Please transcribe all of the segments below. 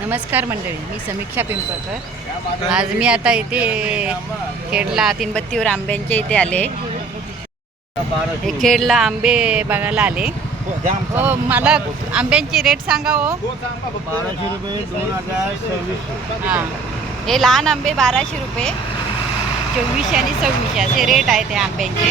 नमस्कार मंडळी मी समीक्षा पिंपळकर. आज मी आता इथे खेडला तीनबत्तीवर आंब्यांच्या इथे आले. हे खेडला आंबे बघायला आले. हो मला आंब्यांची रेट सांगा हो. हां. हे लहान आंबे बाराशे रुपये चोवीसशे आणि सव्वीसशे असे रेट आहेत ते आंब्यांचे.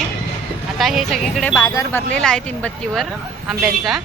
आता हे सगळीकडे बाजार भरलेला आहे तीनबत्तीवर आंब्यांचा.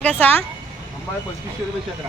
कसा? आहे पंचवीसशे रुपये शेकडा.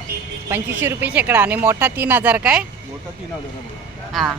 पंचवीसशे रुपये शेकडा आणि मोठा तीन हजार काय? मोठा तीन हजार रुपये. हां.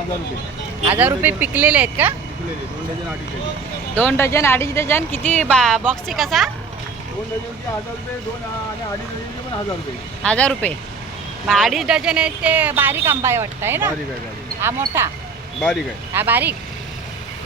हजार रुपये. हजार रुपये पिकलेले आहेत का? दोन डझन अडीच डझन. दोन डझन अडीच डझन किती बा बॉक्सचे कसा? दोन डझनचे हजार रुपये दोन आणि अडीच डझनचे पण हजार रुपये. हजार रुपये. मग अडीच डझन आहेत ते बारीक आंबा आहे वाटतं आहे ना? बारीक आहे बारीक. हा मोठा. बारीक आहे. हा बारीक.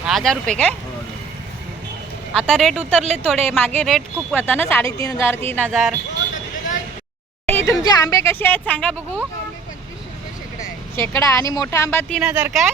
हजार रुपये काय? हो, हो. आता रेट उतरले थोडे मागे रेट खूप होता ना साडेतीन हजार तीन हजार. तुमचे आंबे कसे आहेत सांगा बघू. शेकडा आणि मोठा आंबा तीन हजार काय?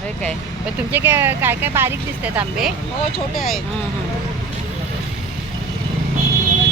होय काय. पण तुमचे काय काय काय बारीक दिसतात आंबे? हो छोटे आहेत.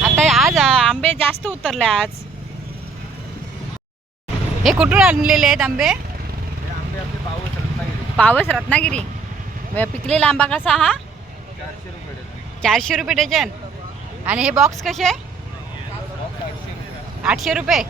आता आज आंबे जास्त उतरले आज. हे कुठून आणलेले आहेत आंबे? हे आंबे आपले पाऊस रत्नागिरी. पावस रत्नागिरी पिकलेला आंबा कसा हा? चारशे रुपये डझन. चारशे रुपये डझन. आणि हे बॉक्स कसे आहे? आठशे रुपये.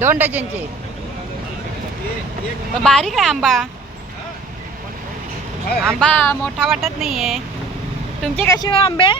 दोन डझनचे. बारीक आहे आंबा. आंबा मोठा वाटत नाही आहे तुमचे कसे हो आंबे?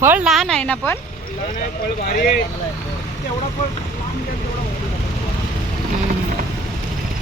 फळ लहान आहे ना पण?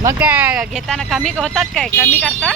मग काय घेताना कमी होतात काय? कमी करता?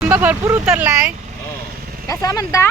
आंबा भरपूर उतरलाय. कसा म्हणता?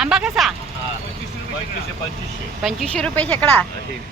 आंबा कसा? पंचवीसशे रुपये शेकडा.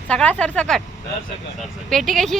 सगळा सरसकट. पेटी कशी?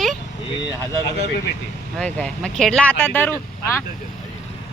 हजार रुपये पेटी. होय काय? मग खेडला आता दर हा?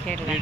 खेडला.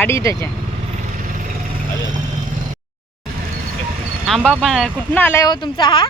अडीच डझन. आंबा पण कुठनं आलाय हो तुमचा हा?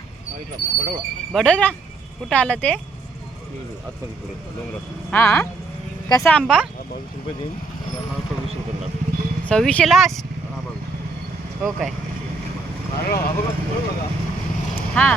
बडोदरा कुठं आलं ते? हा? कसा आंबा? हा हा सव्वीसशे लास्ट हा हो काय. हा हा.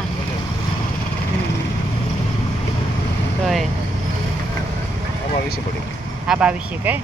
होय. हा बावीसशे पडेल. हा बावीसशे काय?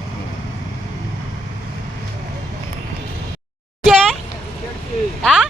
हा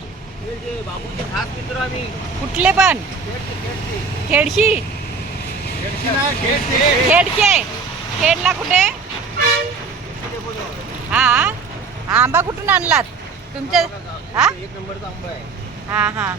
कुठले पण? खेडशी? खेडचे खेडला कुठे? हा? आंबा कुठून आणलात? तुमच्या हा? हा हा.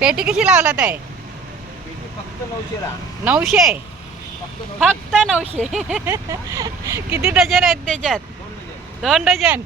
पेटी कशी लावलात आहे? नऊशे फक्त नऊशे. किती डझन आहेत त्याच्यात? दोन डझन.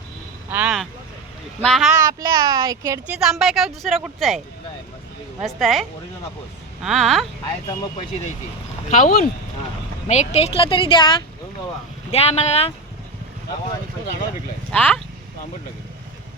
हा. मग हा आपल्या खेडचेच आंबा आहे का दुसरा कुठचा आहे? मस्त आहे. हा पैसे द्यायचे. खाऊन? मग एक टेस्टला तरी द्या. द्या आम्हाला. हा लागेल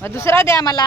मग दुसरा द्या मला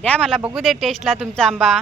द्या मला बघू दे टेस्टला तुमचा आंबा.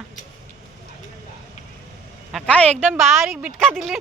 काय एकदम बारीक बिटका दिली.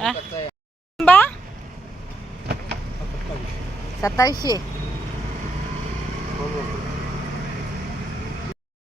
आंबा? सत्तावीसशे.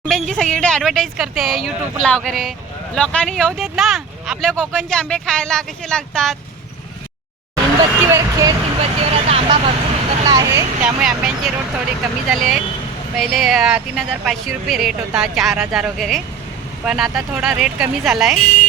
आंब्यांची सगळीकडे ॲडव्हर्टाईज करते यूट्यूबला वगैरे. लोकांनी येऊ देत ना. आपल्या कोकणचे आंबे खायला कसे लागतात? तीनबत्तीवर खेळ तीनबत्तीवर आता आंबा भरपूर उतरला आहे. त्यामुळे आंब्यांचे रेट थोडे कमी झाले आहेत. पहिले तीन हजार पाचशे रुपये रेट होता चार हजार वगैरे. पण आता थोडा रेट कमी झाला आहे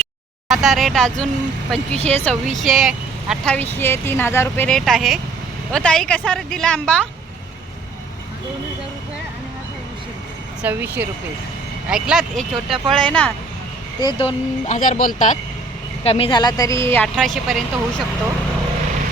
आता रेट अजून पंचवीसशे सव्वीसशे अठ्ठावीसशे तीन हजार रुपये रेट आहे. हो ताई कसा दिला आंबा? सव्वीसशे रुपये. ऐकलात? हे छोटं फळ आहे ना. ते दोन हजार बोलतात. कमी झाला तरी अठराशेपर्यंत होऊ शकतो.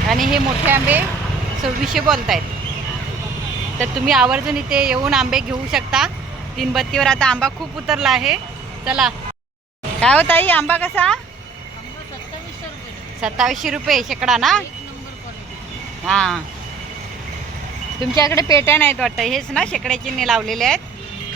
आणि हे मोठे आंबे सव्वीसशे बोलत आहेत तर तुम्ही आवर्जून इथे येऊन आंबे घेऊ शकता. तीन बत्तीवर आता आंबा खूप उतरला आहे. चला. काय हो ताई आंबा कसा? सत्तावीसशे रुपये शेकडा ना? हां. तुमच्याकडे पेट्या नाहीत वाटतं. हेच ना शेकड्याचे लावलेले आहेत.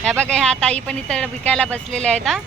ह्या बघा ह्या ताई पण इथं विकायला बसलेल्या आहेत ना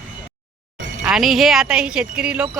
आणि हे आता हे शेतकरी लोक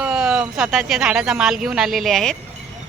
स्वतःच्या झाडाचा माल घेऊन आलेले आहेत.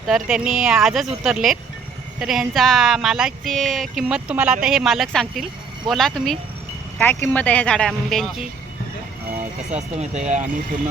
तर त्यांनी आजच उतरलेत. तर ह्यांचा मालाची किंमत तुम्हाला आता हे मालक सांगतील. बोला तुम्ही काय किंमत आहे ह्या झाडा आंब्यांची कसं असतं माहिती आहे आम्ही पूर्ण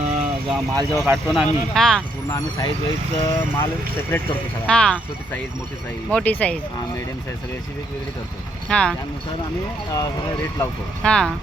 गा- माल जेव्हा काढतो ना आम्ही हां. पूर्ण आम्ही साईज वाईज माल सेपरेट करतो सगळा. हां. छोटी साईज मोठी साईज मोठी साईज मिडियम साईज सगळे अशी वेगवेगळी करतो. हां. त्यानुसार आम्ही अं, सगळं रेट लावतो. हां.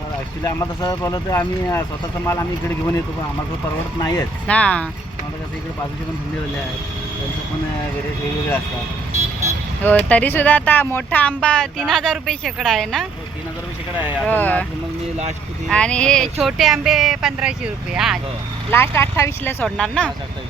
ॲक्च्युली आम्हाला तसं बोललं तर आम्ही स्वतःचा माल आम्ही इकडे घेऊन येतो पण आम्हाला तो परवडत नाहीच हां. आम्हाला कसं इकडे बाजूचे पण धंदे झाले आहेत त्यांचं पण रेट वेगवेगळे असतात. हो तरी सुद्धा आता मोठा आंबा तीन हजार रुपये शेकडा आहे ना? तो तीन हजार रुपये शेकडा आहे. हो. आता मग मी लास्ट किती? आणि हे छोटे आंबे पंधराशे रुपये. हां हो. लास्ट अठ्ठावीसला सोडणार ना? रुपये.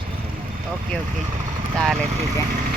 Okay okay. चालेल ठीक आहे.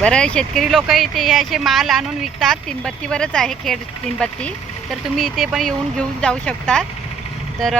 बरं शेतकरी लोक इथे हे असे माल आणून विकतात. तीनबत्तीवरच आहे खेड तीनबत्ती. तर तुम्ही इथे पण येऊन घेऊन जाऊ शकता. तर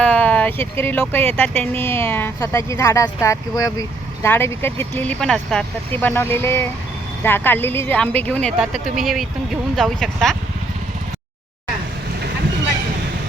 शेतकरी लोक येतात त्यांनी स्वतःची झाडं असतात किंवा वि झाडं विकत घेतलेली पण असतात. तर ती बनवलेले झा काढलेली आंबे घेऊन येतात तर तुम्ही हे इथून घेऊन जाऊ शकता.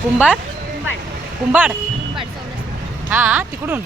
कुंभार? कुंभार. हां तिकडून.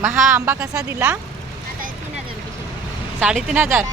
मग हा आंबा कसा दिला? साडेतीन हजार.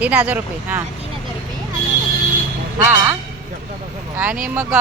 तीन हजार रुपये. हां. हां. आणि मग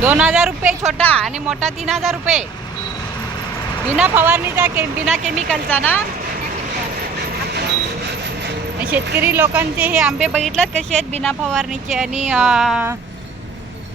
दोन हजार रुपये छोटा आणि मोठा तीन हजार रुपये. बिना फवारणीचा के बिना केमिकलचा ना? शेतकरी लोकांचे हे आंबे बघितलं कसे आहेत? बिना फवारणीचे आणि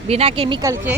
बिना केमिकलचे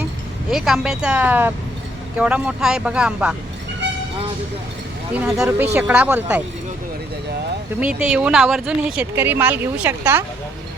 एक आंब्याचा केवढा मोठा आहे बघा आंबा. तीन हजार रुपये शेकडा बोलताय तुम्ही इथे येऊन आवर्जून हे शेतकरी माल घेऊ शकता.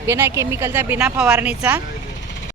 बिना केमिकलचा बिना फवारणीचा.